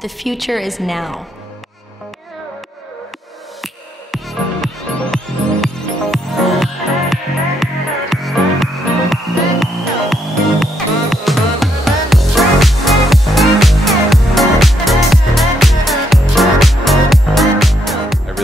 The future is now.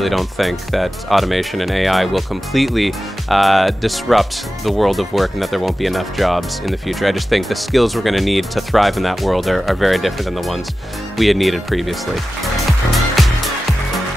Really don't think that automation and AI will completely uh, disrupt the world of work and that there won't be enough jobs in the future. I just think the skills we're going to need to thrive in that world are, are very different than the ones we had needed previously.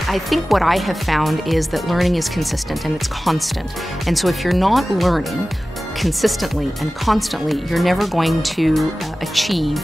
I think what I have found is that learning is consistent and it's constant. And so if you're not learning consistently and constantly, you're never going to uh, achieve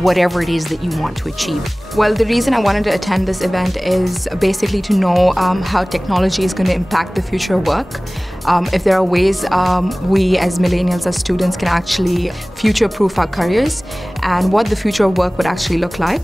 whatever it is that you want to achieve. Well, the reason I wanted to attend this event is basically to know um, how technology is going to impact the future of work. Um, if there are ways um, we as millennials, as students, can actually future-proof our careers and what the future of work would actually look like.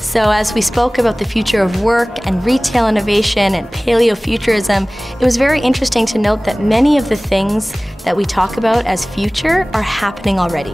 So, as we spoke about the future of work and retail innovation and paleofuturism, it was very interesting to note that many of the things that we talk about as future are happening already.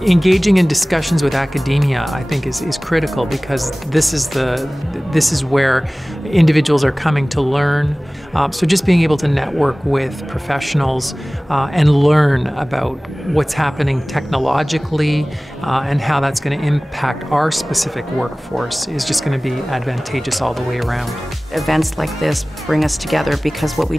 Engaging in discussions with academia, I think, is, is critical because this is the this is where individuals are coming to learn. Um, so just being able to network with professionals uh, and learn about what's happening technologically uh, and how that's going to impact our specific workforce is just going to be advantageous all the way around. Events like this bring us together because what we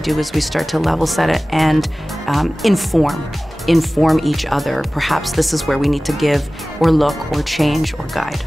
do is we start to level set it and um, inform inform each other. Perhaps this is where we need to give or look or change or guide.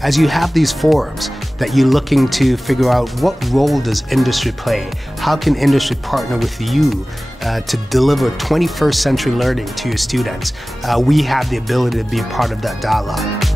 As you have these forums that you're looking to figure out what role does industry play, how can industry partner with you uh, to deliver 21st century learning to your students, uh, we have the ability to be a part of that dialogue.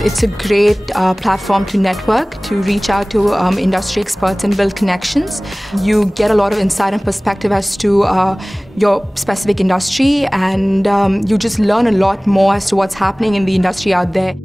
It's a great uh, platform to network, to reach out to um, industry experts and build connections. You get a lot of insight and perspective as to uh, your specific industry, and um, you just learn a lot more as to what's happening in the industry out there.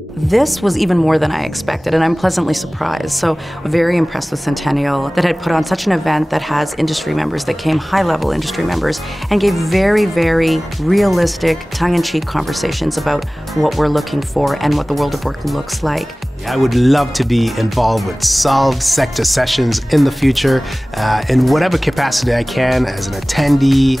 This was even more than I expected, and I'm pleasantly surprised. So, very impressed with Centennial that had put on such an event that has industry members that came high level industry members and gave very, very realistic, tongue in cheek conversations about what we're looking for and what the world of work looks like. I would love to be involved with Solv sector sessions in the future uh, in whatever capacity I can as an attendee,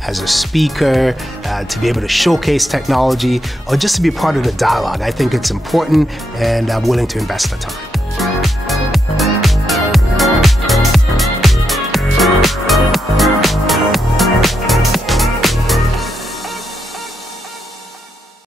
as a speaker, uh, to be able to showcase technology, or just to be part of the dialogue. I think it's important and I'm willing to invest the time.